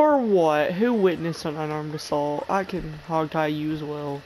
Or what? Who witnessed an unarmed assault? I can hog tie you as well.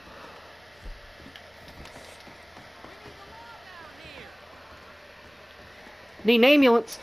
Need an ambulance.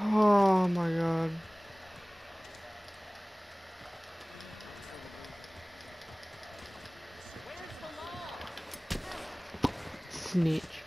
Oh my god. Snitch.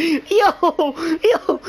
Yo, yo.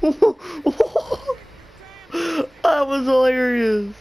that was hilarious.